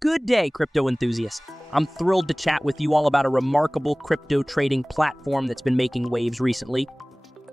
Good day, crypto enthusiasts. I'm thrilled to chat with you all about a remarkable crypto trading platform that's been making waves recently.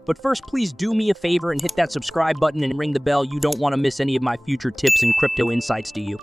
But first, please do me a favor and hit that subscribe button and ring the bell. You don't want to miss any of my future tips and crypto insights, do you?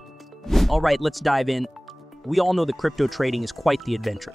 All right, let's dive in. We all know that crypto trading is quite the adventure.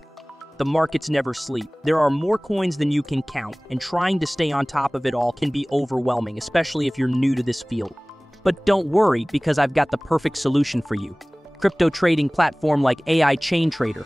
The markets never sleep. There are more coins than you can count, and trying to stay on top of it all can be overwhelming, especially if you're new to this field. But don't worry, because I've got the perfect solution for you crypto trading platform like AI Chain Trader.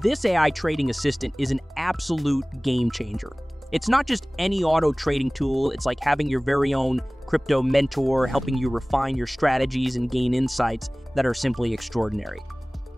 This AI trading assistant is an absolute game changer. It's not just any auto trading tool, it's like having your very own crypto mentor helping you refine your strategies and gain insights that are simply extraordinary.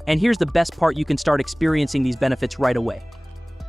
And here's the best part you can start experiencing these benefits right away.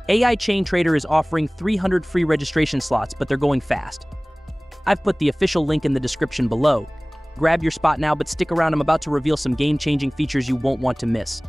AI Chain Trader is offering 300 free registration slots, but they're going fast. I've put the official link in the description below, Grab your spot now, but stick around. I'm about to reveal some game changing features you won't want to miss.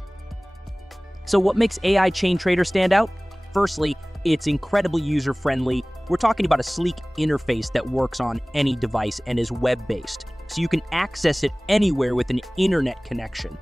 So, what makes AI Chain Trader stand out? Firstly, it's incredibly user friendly. We're talking about a sleek interface that works on any device and is web based, so you can access it anywhere with an internet connection.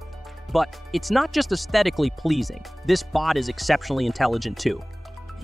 But it's not just aesthetically pleasing, this bot is exceptionally intelligent too.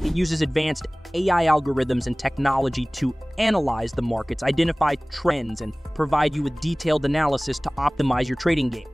It uses advanced AI algorithms and technology to analyze the markets, identify trends, and provide you with detailed analysis to optimize your trading game.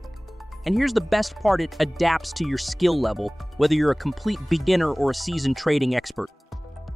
And here's the best part it adapts to your skill level, whether you're a complete beginner or a seasoned trading expert.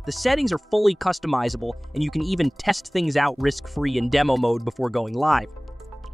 The settings are fully customizable, and you can even test things out risk free in demo mode before going live.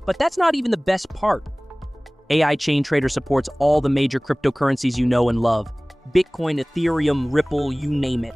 But that's not even the best part. AI Chain Trader supports all the major cryptocurrencies you know and love Bitcoin, Ethereum, Ripple, you name it.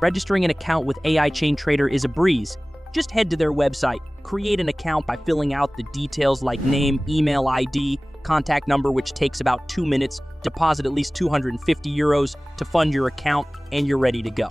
Registering an account with AI Chain Trader is a breeze. Just head to their website, create an account by filling out the details like name, email ID, contact number, which takes about two minutes, deposit at least 250 euros to fund your account, and you're ready to go.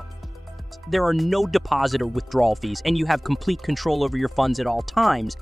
There are no deposit or withdrawal fees, and you have complete control over your funds at all times.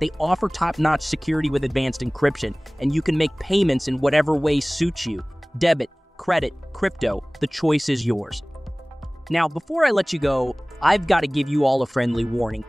They offer top notch security with advanced encryption, and you can make payments in whatever way suits you debit, credit, crypto, the choice is yours. Now, before I let you go, I've got to give you all a friendly warning.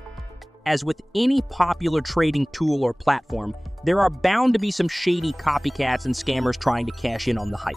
As with any popular trading tool or platform, there are bound to be some shady copycats and scammers trying to cash in on the hype.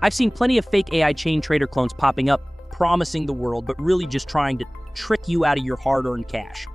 I've seen plenty of fake AI chain trader clones popping up, promising the world, but really just trying to trick you out of your hard earned cash.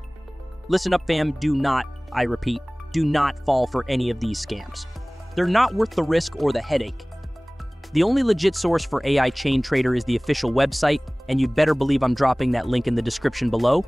Listen up, fam, do not, I repeat, do not fall for any of these scams. They're not worth the risk or the headache. The only legit source for AI Chain Trader is the official website, and you'd better believe I'm dropping that link in the description below.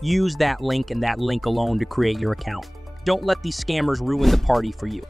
Use that link and that link alone to create your account. Don't let these scammers ruin the party for you.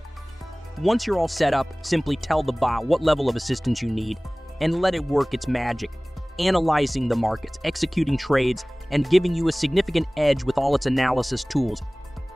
Once you're all set up, simply tell the bot what level of assistance you need and let it work its magic, analyzing the markets, executing trades, and giving you a significant edge with all its analysis tools.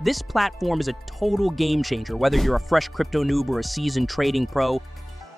This platform is a total game changer, whether you're a fresh crypto noob or a seasoned trading pro.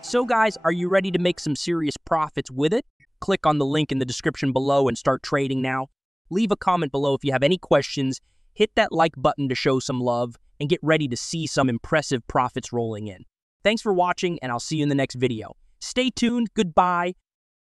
So, guys, are you ready to make some serious profits with it? Click on the link in the description below and start trading now. Leave a comment below if you have any questions. Hit that like button to show some love and get ready to see some impressive profits rolling in. Thanks for watching, and I'll see you in the next video. Stay tuned. Goodbye.